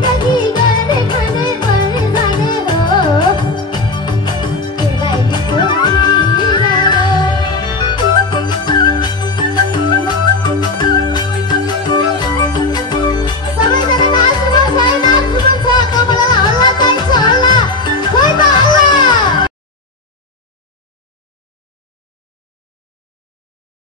Daddy.